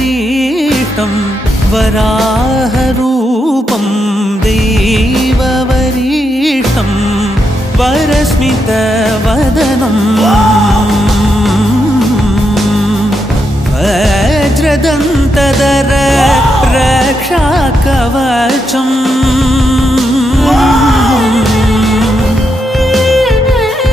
वरीष्टं वराहरूपं दैववरीष्टं वरस्मितवदनम् वज्रदन्तदर रक्षाकवचम्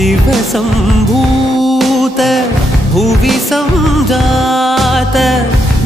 शिवसम्भूत भुवि सम्जात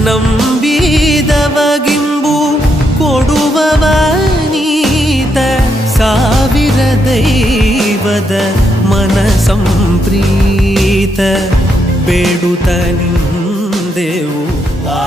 नम्बीदवगिम्बु कोडुवणीत सा विरदैवद मनसम्प्रीत बेडुतनी देवुवा